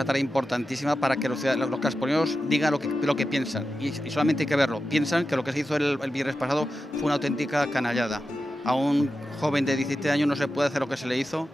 una tarea importantísima para que los, los digan lo que, lo que piensan. Y, solamente hay que verlo. Piensan que lo que se hizo el, el viernes pasado fue una auténtica canallada. A un joven de 17 años no se puede hacer lo que se le hizo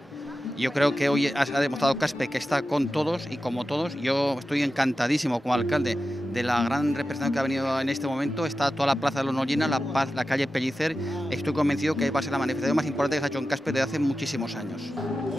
yo creo que hoy ha, demostrado Caspe que está con todos y como todos, yo estoy encantadísimo como alcalde de la gran representación que ha venido en este momento. Está toda la plaza de los Nollina, la la calle Pellicer. Estoy convencido que va a ser la manifestación más importante que se ha hecho en Caspe desde hace muchísimos años.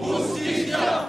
Justicia,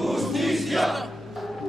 justicia,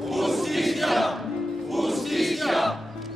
justicia, justicia,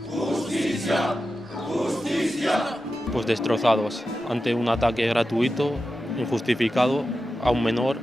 justicia, justicia. Pues destrozados ante un ataque gratuito, injustificado a un menor.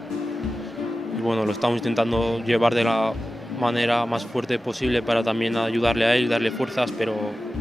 Y bueno, lo estamos intentando llevar de la manera más fuerte posible para también ayudarle a él, darle fuerzas, pero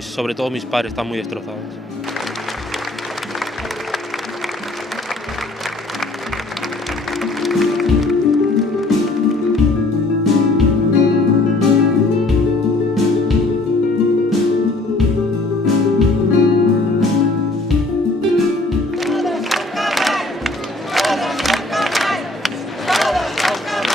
sobre todo mis padres están muy destrozados.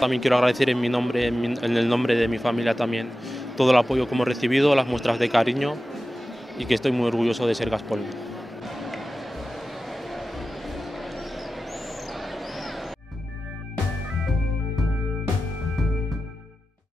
También quiero agradecer en mi nombre, en, el nombre de mi familia también, todo el apoyo que hemos recibido, las muestras de cariño y que estoy muy orgulloso de ser Gaspol.